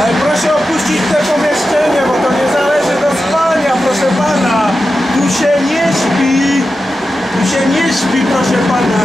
Ale proszę opuścić te pomieszczenie, bo to nie zależy do spania, proszę pana. Tu się nie śpi. Tu się nie śpi, proszę pana.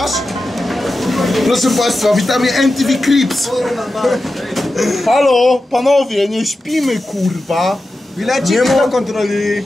Nagrywasz? Proszę Państwa, witamy MTV Crips. Halo, panowie, nie śpimy, kurwa. Bilecik Nie do kontroli.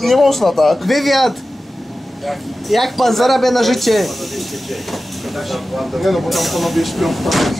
Nie można tak. Wywiad! Jak pan zarabia na życie? Nie no, bo tam panowie śpią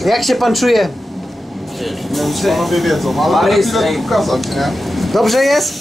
w. Jak się pan czuje? Nie wiem, czy panowie wiedzą, ale lepiej lepiej pokazać, nie? Dobrze jest?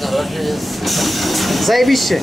Na razie jest Zajebiście.